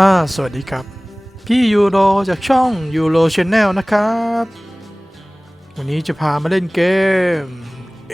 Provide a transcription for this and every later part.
อ่าสวัสดีครับ พี่ยูโรจากช่องยูโรช n แนลนะครับ วันนี้จะพามาเล่นเกม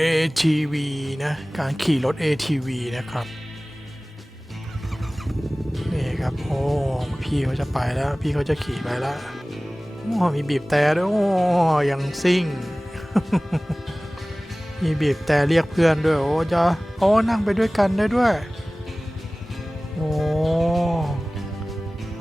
ATV นะ การขี่รถ ATV นะครับ นี่ครับ โอ้พี่เขาจะไปแล้ว พี่เขาจะขี่ไปแล้วโอ้มีบีบแต่ด้วยโอ้ยังซิ่ง มีบีบแต่เรียกเพื่อนด้วย โอ้จะโอ้นั่งไปด้วยกันได้ด้วย โอ้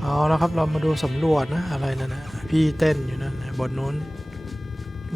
เอาแล้วครับเรามาดูสำรวจนะอะไรนั่นนะพี่เต้นอยู่นั่นนะบนนู้น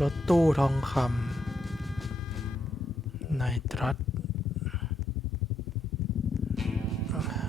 รถตู้ทองคำไนตรัส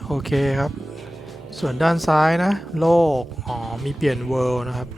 โอเคครับ ส่วนด้านซ้ายนะ โลก อ๋อ มีเปลี่ยนเวิลด์นะครับ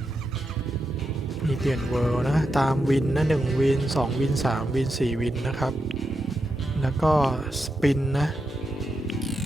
มีเปลี่ยนเวิลด์นะ ตามวินนะ1วิน2วิน3วิน4วินนะครับ แล้วก็สปินนะ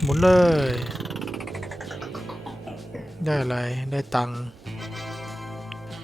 หมุนเลย ได้อะไร ได้ตังค์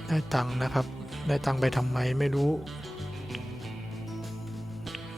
ได้ตังค์นะครับ ได้ตังค์ไปทำไมไม่รู้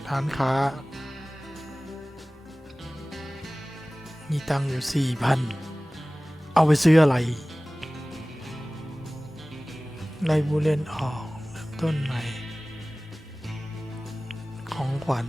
ร้านค้า มีตังค์อยู่สี่พัน เอาไปซื้ออะไร ไล่ผู้เล่นออกเริ่มต้นใหม่ ของขวัญ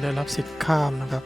ได้รับสิทธิ์ ข้ามนะครับ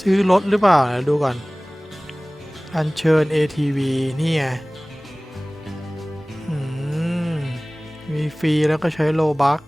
ซื้อรถหรือเปล่านะดูก่อน อัญเชิญ ATV นี่ไงมมีฟรีแล้วก็ใช้โลบัก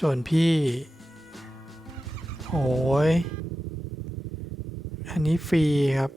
ส่วนพี่โอ้ยอันนี้ฟรีครับ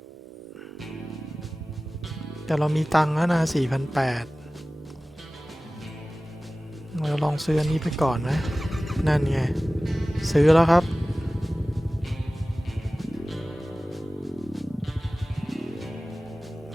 แต่เรามีตังค์แล้วนะ4,800เราลองซื้ออันนี้ไปก่อนนะ นั่นไง ซื้อแล้วครับ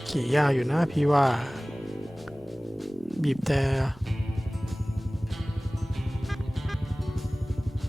ขี่ยากอยู่นะพี่ว่า บีบแต่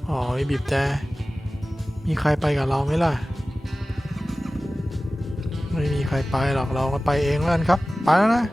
อ๋อมีบีบแต่มีใครไปกับเราไหมล่ะ ไม่มีใครไปหรอกเราก็ไปเองแล้วกันครับ ไปแล้วนะ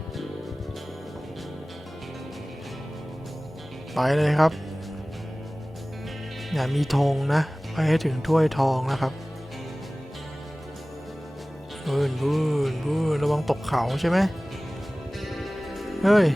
ไปเลยครับ อย่ามีธงนะ ไปให้ถึงถ้วยทองนะครับบูนบูนบูนระวังตกเขาใช่ไหมเฮ้ย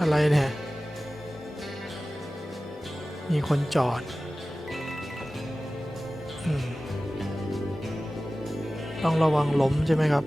อะไรเนี่ย มีคนจอดอต้องระวังล้มใช่ไหมครับ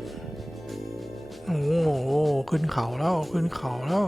โอ้โหขึ้นเขาแล้วขึ้นเขาแล้ว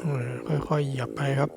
เออค่อยๆเหยียบไปครับ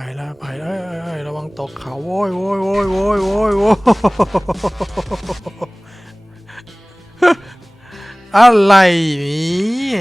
ไปแล้วไปแล้วเอ้ยเอ้ยเอ้ยระวังตกเขาโว้ยโว้ยโว้ยโว้ยโว้ยโว้ยอะไรนี่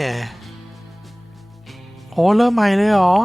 โอ้เริ่มใหม่เลยเหรอ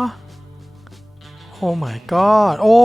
โอ้ my god โอ้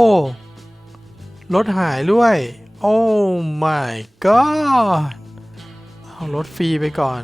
รถหายด้วย โอ้ my god เอารถฟรีไปก่อน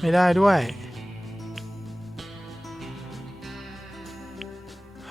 ไม่ได้ด้วย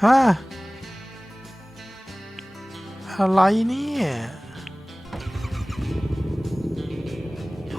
ฮะอะไรเนี่ย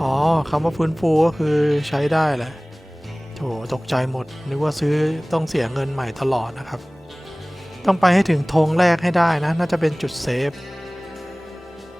อ๋อคำว่าฟื้นฟูก็คือใช้ได้แหละโถตกใจหมด นึกว่าซื้อต้องเสียเงินใหม่ตลอดนะครับ ต้องไปให้ถึงธงแรกให้ได้นะ น่าจะเป็นจุดเซฟ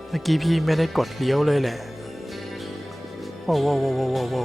เมื่อกี้พี่ไม่ได้กดเลี้ยวเลยแหละว้าวว้าวว้าวว้วว้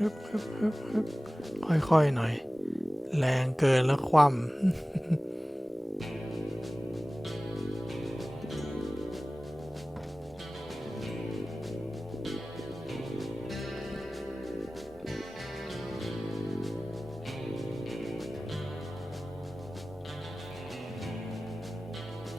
ฮึบฮึบฮึบค่อย ๆ หน่อย แรงเกินแล้วคว่ำ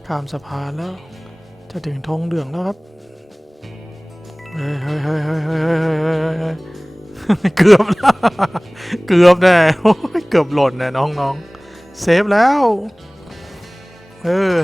ข้ามสะพานแล้ว จะถึงธงเหลืองแล้วครับ เฮ้ยเฮ้ยเฮ้ยเฮ้ย เกือบแล้วเกือบแน่โอ้ยเกือบหล่นแน่น้องๆ เซฟแล้ว เออ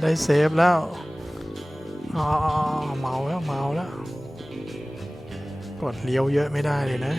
ได้เซฟแล้วอ๋อเมาแล้วเมาแล้ว กดเลี้ยวเยอะไม่ได้เลยนะ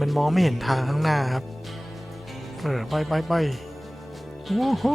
มันมองไม่เห็นทางข้างหน้าครับ เออ ไปไปไปโอ้โห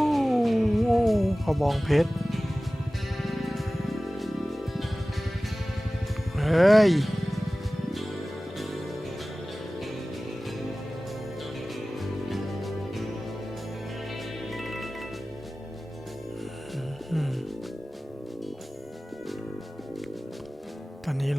กระบองเพชร เฮ้ย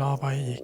รอไปอีก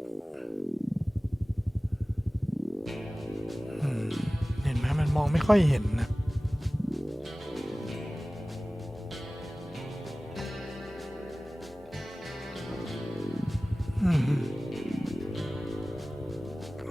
อเห็นไหมมันมองไม่ค่อยเห็นนะ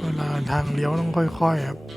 เวลาทางเลี้ยวต้องค่อย ๆ ครับ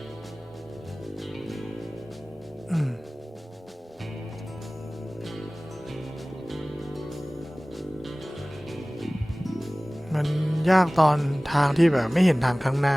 ยากตอนทางที่แบบไม่เห็นทางข้างหน้า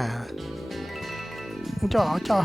จ้าจ้า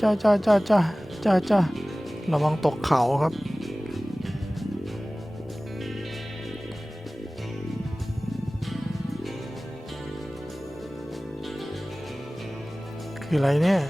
จ้าจ้าจ้าจ้าจ้าจ้าระวังตกเขาครับ คืออะไรเนี่ย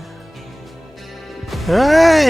เฮ้ย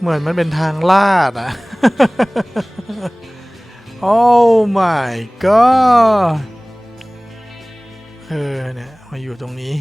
เหมือนมันเป็นทางลาดอะ โอ้ my god เออเนี่ยมาอยู่ตรงนี้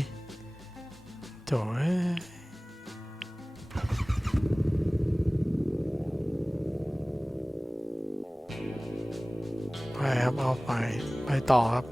โถ่ไปครับ เอาไป ไปต่อครับ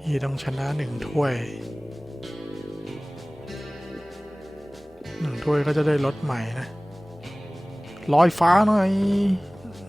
พี่ต้องชนะหนึ่งถ้วยหนึ่งถ้วยก็จะได้รถใหม่นะลอยฟ้าหน่อย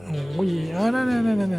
โอ้ยเออนั่นนั่นนั่น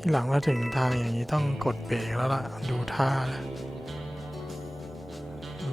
ที่หลังเราถึงทางอย่างนี้ต้องกดเบรกแล้วล่ะ ดูท่า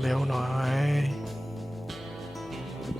เร็วหน่อย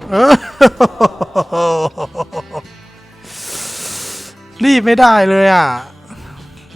เออรีบไม่ได้เลยอะ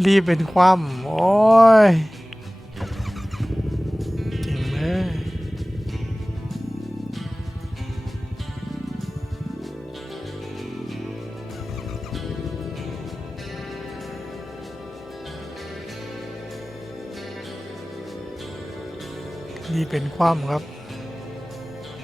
รีบเป็นคว่ำโอ้ย เป็นคว่ำครับ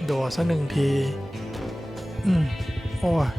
โดดสักหนึ่งที อืมโอ้ย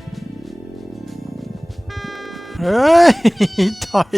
เฮ้ยถอย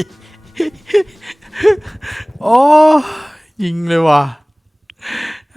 โอ้ยยิงเลยว่ะ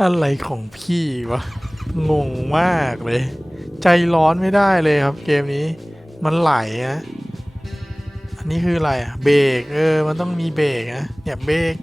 อะไรของพี่วะ งงมากเลย ใจร้อนไม่ได้เลยครับเกมนี้ มันไหลนะอันนี้คืออะไรอะเบรก เออ มันต้องมีเบรกนะ เนี่ยเบรก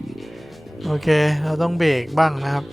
โอเค เราต้องเบรกบ้างนะครับ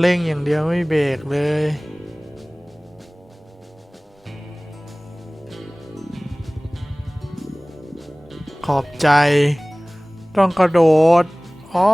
เร่งอย่างเดียวไม่เบรกเลย ขอบใจ ต้องกระโดดอ๋อ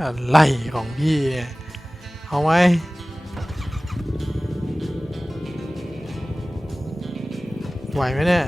อะไรของพี่เนี่ยเอาไหมไหวไหมเนี่ย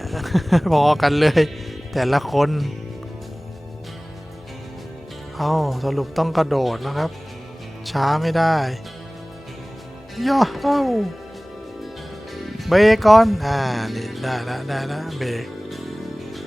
พอกันเลย แต่ละคน เอาสรุปต้องกระโดดนะครับ ช้าไม่ได้ย่อเอ้าเบรกก่อนอ่านี่ได้แล้วได้แล้วเบรก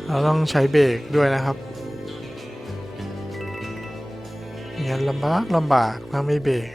เราต้องใช้เบรกด้วยนะครับงั้นลำบากลำบากถ้าไม่เบรก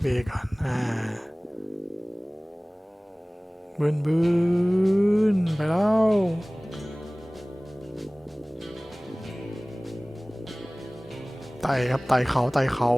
เบรกก่อนอ่าบืนบืนไปแล้ว ไต่ครับไต่เขาไต่เขา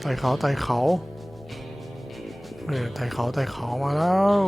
ไต่เขาไต่เขาเออไต่เขาไต่เขามาแล้ว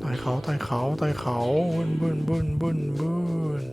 ไต่เขาไต่เขาไต่เขาบึนบึนบึนบึนบึน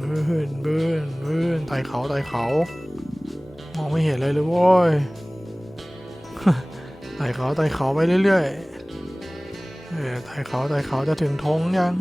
บึนบึนบึนไต่เขาไต่เขามองไม่เห็นเลยเลยโว้ยไต่เขาไต่เขาไปเรื่อยๆเออไต่เขาไต่เขาจะถึงธงยัง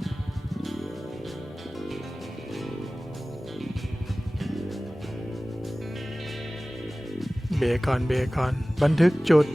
เบรกก่อนเบรกก่อน บันทึกจุด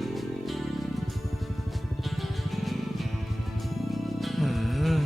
อืม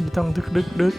ม่ต้องดึกดึกดึก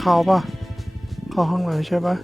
เข้าปะเข้าห้องเลยใช่ปะ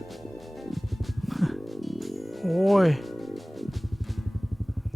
โอ้ย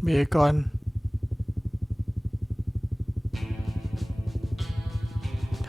เบรกก่อน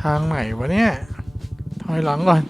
ทางไหนวะเนี่ย ถอยหลังก่อน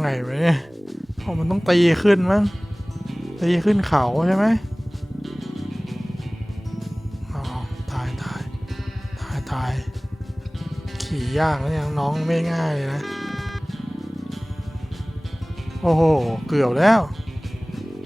ไงวะเนี่ยโอ้มันต้องตีขึ้นมั้ง ตีขึ้นเขาใช่ไหมอ๋อตายตายตายตาย ขี่ยากแล้วเนี่ยน้องไม่ง่ายเลยนะ โอ้โห เกือบแล้ว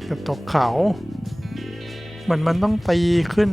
เกือบตกเขา เหมือนมันต้องตีขึ้น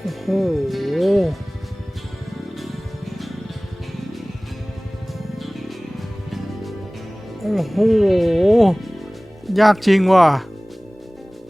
โอ้โหโอ้โห ยากจริงว่ะ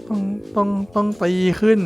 ต้อง ต้อง ต้องตีขึ้น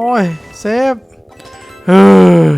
อ้ย เซฟ เฮ้ย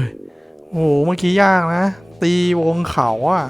โอ้โหเมื่อกี้ยากนะ ตีวงเขาอะ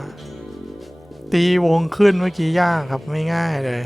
ตีวงขึ้นเมื่อกี้ยากครับไม่ง่ายเลย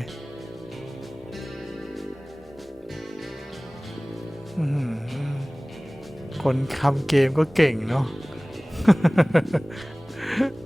คนทำเกมก็เก่งเนาะ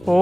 โอ้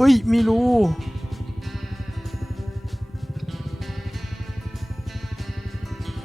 อุ้ย มีรู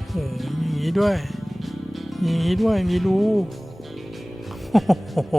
โหมีนี้ด้วย มีนี้ด้วย มีรูโอ้โห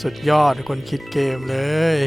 สุดยอดคนคิดเกมเลย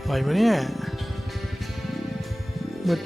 อะไรวะเนี่ย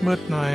มืดๆหน่อย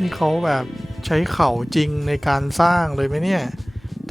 นี่เขาแบบใช้เข่าจริงในการสร้างเลยไหมเนี่ย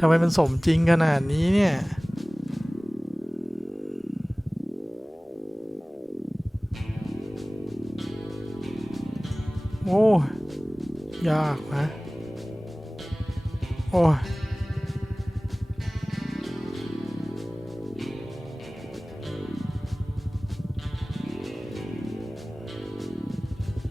ทำไมมันสมจริงขนาดนี้เนี่ย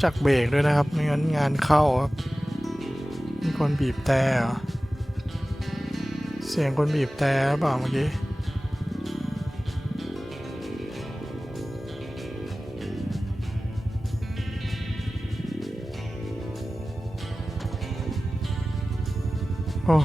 รู้จักเบรกด้วยนะครับ ไม่งั้นงานเข้าครับ มีคนบีบแต่เหรอเสียงคนบีบแต่หรือเปล่าเมื่อกี้โอ้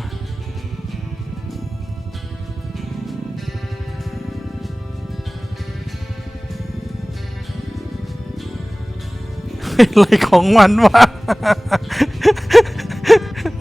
อะไรของมันวะ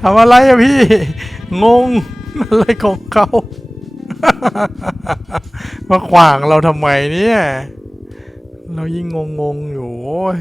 ทำอะไรอะพี่ งงอะไรของเขามาขวางเราทำไมเนี่ย เรายิ่งงงงๆอยู่โอ้ย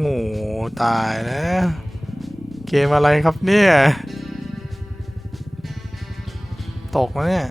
โหตายแล้วเกมอะไรครับเนี่ย ตกแล้วเนี่ย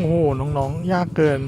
โอ้โห น้องๆ ยากเกิน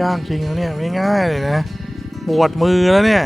ยากจริงแล้วเนี่ย ไม่ง่ายเลยนะ ปวดมือแล้วเนี่ย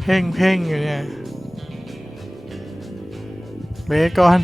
เพ่งเพ่งอยู่เนี่ย เบรกก่อน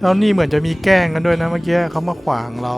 แล้วนี่เหมือนจะมีแกล้งกันด้วยนะเมื่อกี้เขามาขวางเรา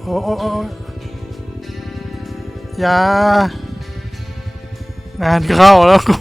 โอ้โอ้โอ้ยา งานเข้าแล้วกู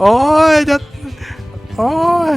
โอ้ยจะ โอ้ย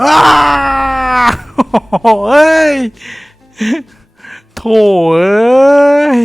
อ้าเอ้ยโถเอ้ย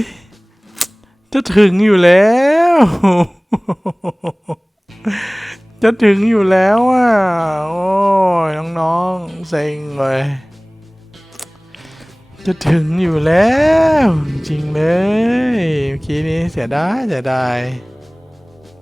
จะถึงอยู่แล้ว จะถึงอยู่แล้วอะ โอ้ยน้องๆเซ็งเลย จะถึงอยู่แล้ว จริงเลยเมื่อกี้นี้เสียดายเสียดาย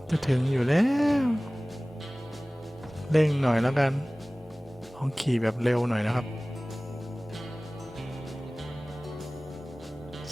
จะถึงอยู่แล้ว เร่งหน่อยแล้วกันลองขี่แบบเร็วหน่อยนะครับ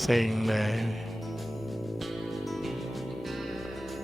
เซ็งเลย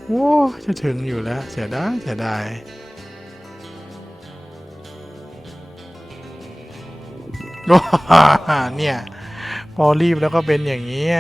โอ้จะถึงอยู่แล้ว เสียดายเสียดายเนี่ย พอรีบแล้วก็เป็นอย่างนี้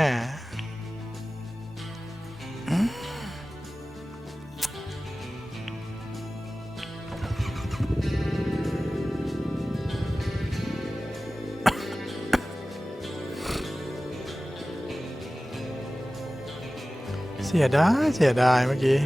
เสียดายเสียดายเมื่อกี้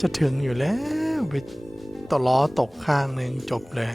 จะถึงอยู่แล้ว ไปต่อล้อตกข้างหนึ่งจบเลย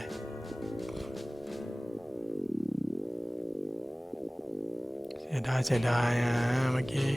เสียดายอะเมื่อกี้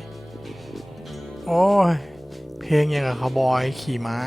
โอ้ย เพลงอย่างกับคาบอยขี่ม้า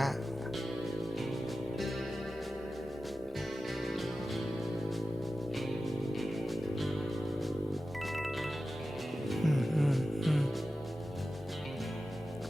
อืม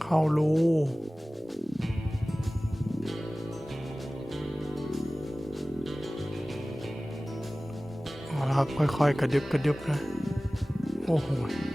เข้ารูเอาละครับ ค่อย ๆ กระดึบกระดึบนะ อ้โห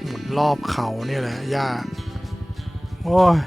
หมุนรอบเขาเนี่ยแหละยากโอ้ย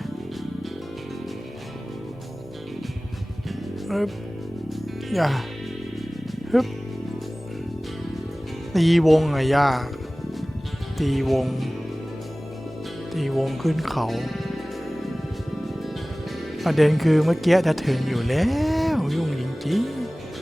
ฮึบอย่าฮึบตีวงอะยาก ตีวง ตีวงขึ้นเขา ประเด็นคือเมื่อกี้จะถึงอยู่แล้ว ยุ่งจริง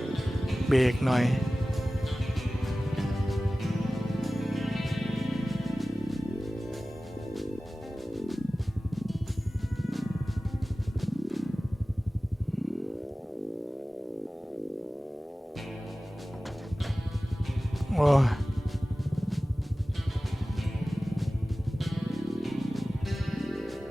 ๆเบรกหน่อย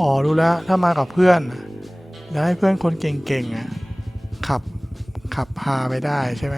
อ๋อรู้แล้วถ้ามากับเพื่อน แล้วให้เพื่อนคนเก่งๆอะขับขับพาไปได้ใช่ไหม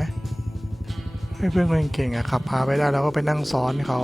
ให้เพื่อนคนเก่งๆอะขับพาไปได้แล้วก็ไปนั่งซ้อนเขา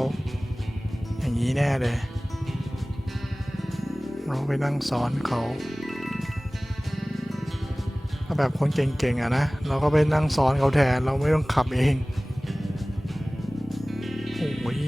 อย่างนี้แน่เลยเราไปนั่งซ้อนเขาถ้าแบบคนเก่งๆอะนะเราก็ไปนั่งซ้อนเขาแทนเราไม่ต้องขับเองโอ้ย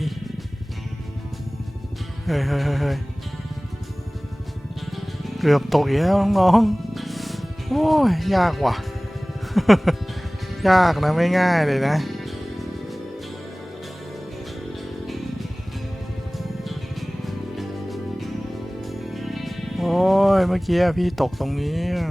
เฮ้ยเฮ้ยเฮ้ย เกือบตกอีกแล้วน้องๆ โอ้ย ยากว่ะ ยากนะไม่ง่ายเลยนะโอ้ย เมื่อกี้พี่ตกตรงนี้อะ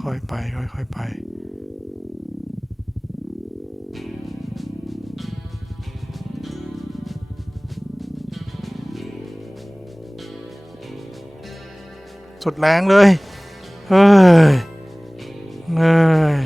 ค่อยๆไป ค่อยๆไป สุดแรงเลย เฮ้ยเฮ้ย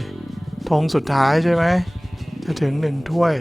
ธงสุดท้ายใช่ไหม จะถึงหนึ่งถ้วย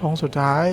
ธงสุดท้าย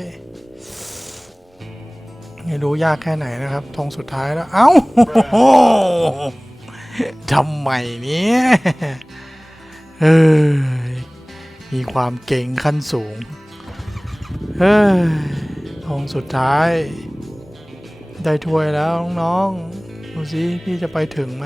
ไม่รู้ยากแค่ไหนนะครับธงสุดท้ายแล้ว เอ้าทำไมเนี่ยเฮ้ยมีความเก่งขั้นสูง เฮ้ยทองสุดท้าย ได้ถ้วยแล้วน้องๆ ดูสิพี่จะไปถึงไหม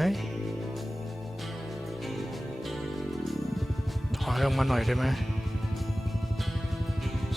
ถอยออกมาหน่อยได้ไหม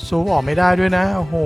ซูมออกไม่ได้ด้วยนะ โอ้โห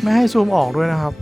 ไม่ให้ซูมออกด้วยนะครับ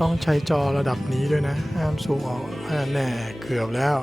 ต้องใช้จอระดับนี้ด้วยนะ ห้ามซูมออกอ่าแน่ เกือบแล้ว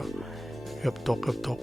เกือบตก เกือบตก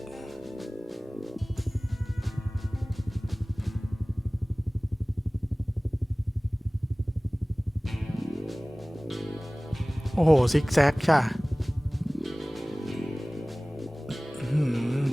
โอ้โห ซิกแซกจ้ะ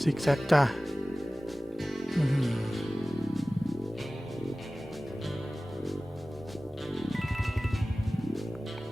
ซิกแซกจ้ะ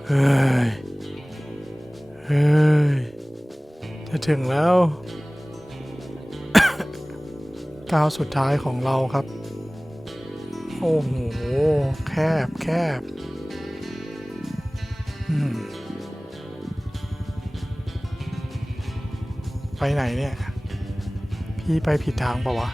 เฮ้ย เฮ้ย จะถึงแล้ว ก้าวสุดท้ายของเราครับ โอ้โห แคบแคบ อืม ไปไหนเนี่ย พี่ไปผิดทางปล่าวะ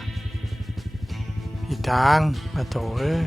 ผิดทางมาโถเอ้ย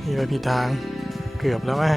พี่ไปผิดทางเกือบแล้วแม่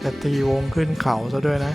แต่ตีวงขึ้นเขาซะด้วยนะ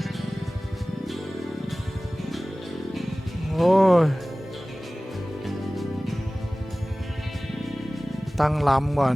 โอ้ย ตั้งลำก่อน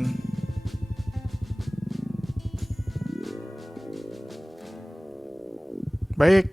รก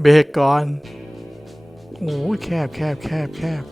เบรกก่อน โอ้ยแคบแคบแคบแคบ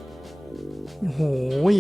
โอ้โหย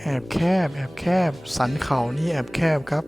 แอบแคบแอบแคบ สันเขานี่แอบแคบครับ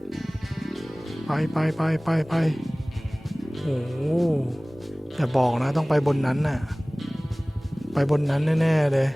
ไปไปไปไปไปโอ้อย่าบอกนะต้องไปบนนั้นน่ะ ไปบนนั้นแน่ๆเลย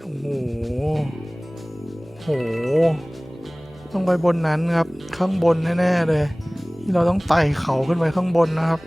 โอ้โหโอ้โหต้องไปบนนั้นครับ ข้างบนแน่ๆเลย ที่เราต้องไต่เขาขึ้นไปข้างบนนะครับ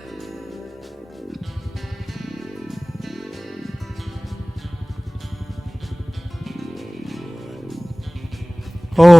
โอ้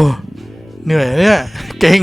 เหนื่อยเนี่ย เก่ง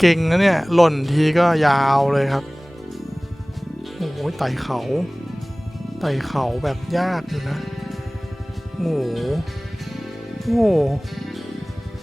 เก่งนะเนี่ย หล่นทีก็ยาวเลยครับ โอ้โหไต่เขาไต่เขาแบบยากอยู่นะ โอ้โห โอ้โห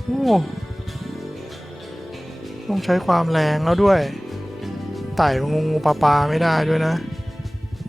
โอ้โห ต้องใช้ความแรงแล้วด้วย ไต่งูงูปลาปลาไม่ได้ด้วยนะ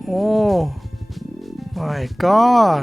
โอ้ my god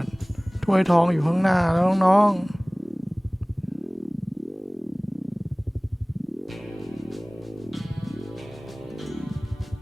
ถ้วยทองอยู่ข้างหน้าแล้วน้องๆ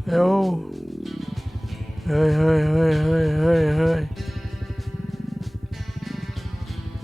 เร็วเฮ้ยเฮ้ยเฮ้ยเฮ้ยเฮ้ยเฮ้ย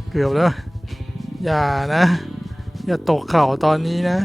เกือบแล้ว อย่านะ อย่าตกเข่าตอนนี้นะ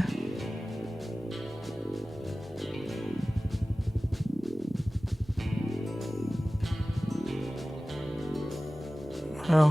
เอา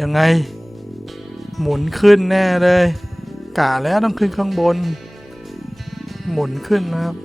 ยังไง หมุนขึ้นแน่เลยกะแล้วต้องขึ้นข้างบน หมุนขึ้นนะครับ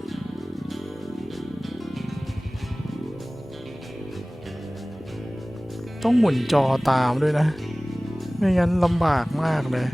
ต้องหมุนจอตามด้วยนะ ไม่งั้นลำบากมากเลย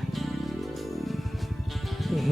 โอ้โห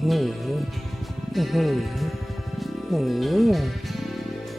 โอ้โหโอ้โหโอ้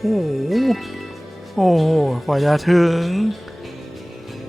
โห โอ้กว่าจะถึง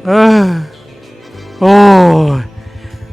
เออโอ้ย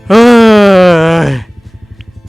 เอ้ย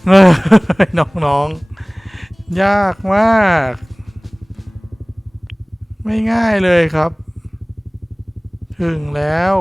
เอ้ยน้องๆ ยากมาก ไม่ง่ายเลยครับ ถึงแล้ว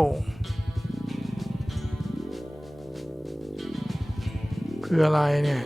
คืออะไรเนี่ย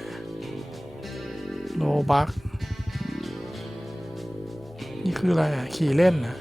โลบัก คืออะไรอะ ขี่เล่นนะ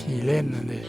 ขี่เล่นนะเด็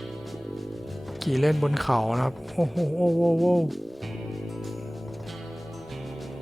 ขี่เล่นบนเขานะครับ โอ้โหโอ้โห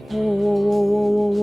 โอ้โหโอ้โหโอ้โหโอ้โห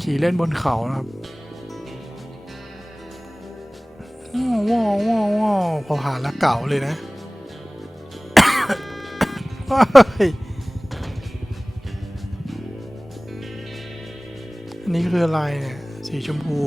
ขี่เล่นบนเขานะครับว้าวว้าวว้าวพอผ่านแล้วเก่าเลยนะอันนี้คืออะไรเนี่ย สีชมพู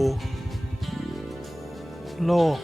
โลก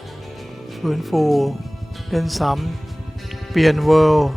ฟื้นฟู เล่นซ้ำ เปลี่ยนเวิลด์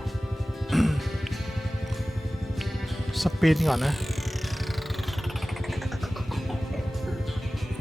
สปินก่อนนะ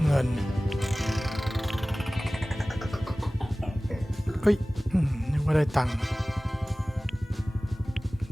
เงิน เฮ้ยอืมนึกว่าได้ตังค์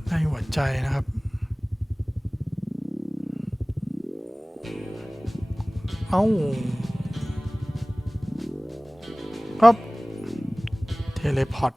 ได้หัวใจนะครับ เอ้าครับเทเลพอร์ต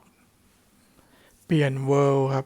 เปลี่ยนเวิลด์ครับ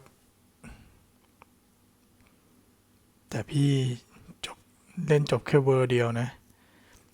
แต่พี่จบเล่นจบแค่เวิลด์เดียวนะ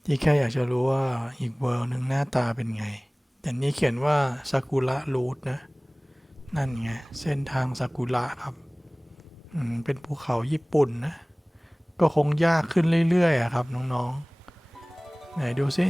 ที่แค่อยากจะรู้ว่าอีกเวิลด์หนึ่งหน้าตาเป็นไง แต่นี้เขียนว่าซากุระรูทนะ นั่นไง เส้นทางซากุระครับอืมเป็นภูเขาญี่ปุ่นนะ ก็คงยากขึ้นเรื่อยๆครับน้องๆ ไหนดูสิ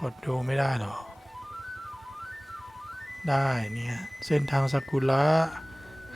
กดดูไม่ได้หรอ ได้เนี่ย เส้นทางซากุระ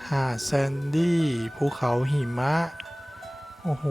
หาดแซนดี้ ภูเขาหิมะ โอ้โห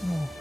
โอ้โห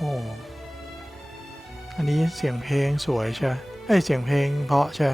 อันนี้เสียงเพลงสวยใช่ไอยเสียงเพลงเพราะใช่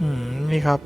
อืม นี่ครับ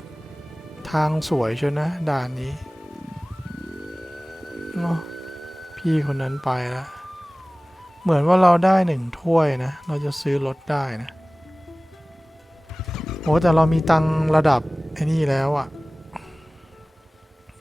ทางสวยใช่นะด่านนี้ พี่คนนั้นไปแล้วเหมือนว่าเราได้หนึ่งถ้วยนะ เราจะซื้อรถได้นะโอ้แต่เรามีตังระดับไอ้นี่แล้วอะ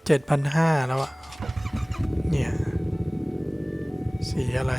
เจ็ดพันห้าแล้วอะเนี่ย สีอะไร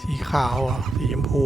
สีขาวอะสีชมพู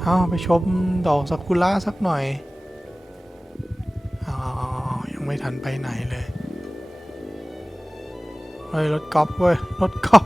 เอาไปชมดอกซากุระสักหน่อยอาเอาเอาเอายังไม่ทันไปไหนเลย เฮ้ยรถกอล์ฟเว้ยรถกอล์ฟ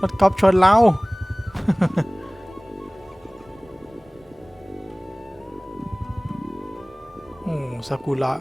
รถกอล์ฟชนเราโอ้ซากุระ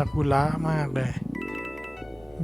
ซากุระมากเลย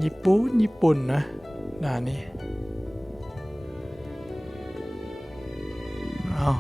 ญี่ปุ่นญี่ปุ่นนะด่านนี้เอา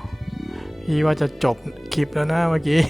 พี่ว่าจะจบคลิปแล้วนะเมื่อกี้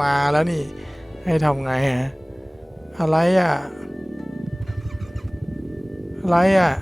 มาแล้วนี่ ให้ทำไงฮะอะไรอะ อะไรอะ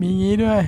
มีงี้ด้วย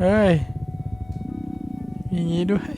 เฮ้ย มีงี้ด้วย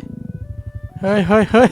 เฮ้ยเฮ้ยเฮ้ย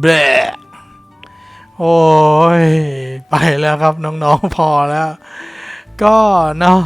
แบะโอ้ย ไปแล้วครับน้องๆพอแล้ว ก็เนาะ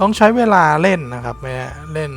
ต้องใช้เวลาเล่นนะครับแม่เล่น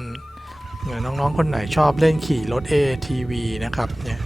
เหมือนน้องๆ คนไหนชอบเล่นขี่รถ ATV นะครับ เนี่ย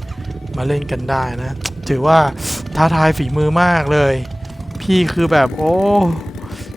มาเล่นกันได้นะ ถือว่าท้าทายฝีมือมากเลย พี่คือแบบโอ้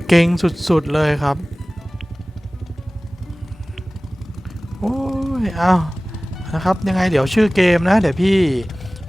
เก่งสุดๆเลยครับ โอ้ยเอา นะครับ ยังไงเดี๋ยวชื่อเกมนะ เดี๋ยวพี่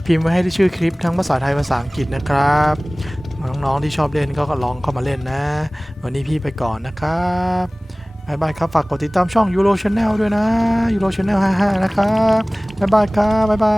พิมพ์ไว้ให้ที่ชื่อคลิปทั้งภาษาไทยภาษาอังกฤษนะครับ น้องๆที่ชอบเล่นก็ลองเข้ามาเล่นนะ วันนี้พี่ไปก่อนนะครับบายบายครับ ฝากกดติดตามช่อง Euro Channel ด้วยนะ Euro Channel 55 นะครับบายบายครับบายบา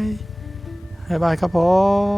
ยบายบายครับผ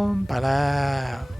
ม ไปแล้ว